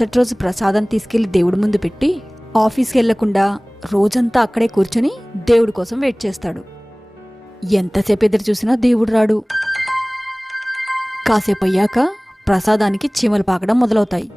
మరుసటి రోజు ప్రసాదం తీసుకెళ్ళి దేవుడి ముందు పెట్టి ఆఫీస్కి వెళ్ళకుండా రోజంతా అక్కడే కూర్చొని దేవుడి కోసం వెయిట్ చేస్తాడు. ఎంతసేపు ఎదురు చూసినా దేవుడు రాడు. కాసేపు అయ్యాక ప్రసాదానికి చీమలు పాకడం మొదలవుతాయి.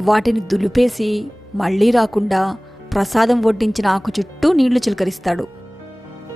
వాటిని దులిపేసి మళ్ళీ రాకుండా ప్రసాదం వడ్డించిన ఆకు చుట్టూ నీళ్ళు చిలకరిస్తాడు.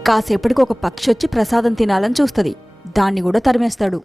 కాసేపటికి ఒక పక్షి వచ్చి ప్రసాదం తినాలని చూస్తుంది. దాన్ని కూడా తరిమేస్తాడు.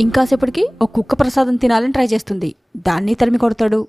ఇంకాసేపటికి ఒక కుక్క ప్రసాదం తినాలని ట్రై చేస్తుంది. దాన్ని తరిమి కొడతాడు.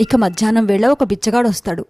ఇక మధ్యాహ్నం వేళ ఒక బిచ్చగాడు వస్తాడు.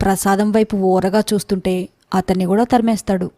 ప్రసాదం వైపు ఓరగా చూస్తుంటే అతన్ని కూడా తరిమేస్తాడు.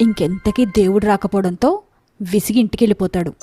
ఇంకెంతకీ దేవుడు రాకపోవడంతో విసిగి ఇంటికి వెళ్ళిపోతాడు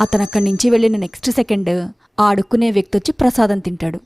అతను అక్కడి నుంచి వెళ్ళిన నెక్స్ట్ సెకండ్ ఆడుకునే వ్యక్తి వచ్చి ప్రసాదం తింటాడు.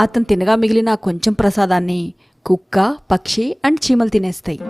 అతను తినగా మిగిలిన కొంచెం ప్రసాదాన్ని కుక్క పక్షి అండ్ చీమలు తినేస్తాయి.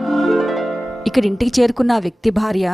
ఇక్కడ ఇంటికి చేరుకున్న ఆ వ్యక్తి భార్య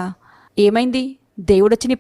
ఏమైంది? దేవుడొచ్చి నీ